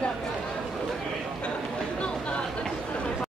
Yeah.